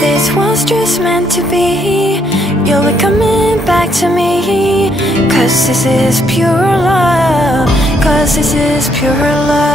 This was just meant to be. You'll be coming back to me. Cause this is pure love. Cause this is pure love.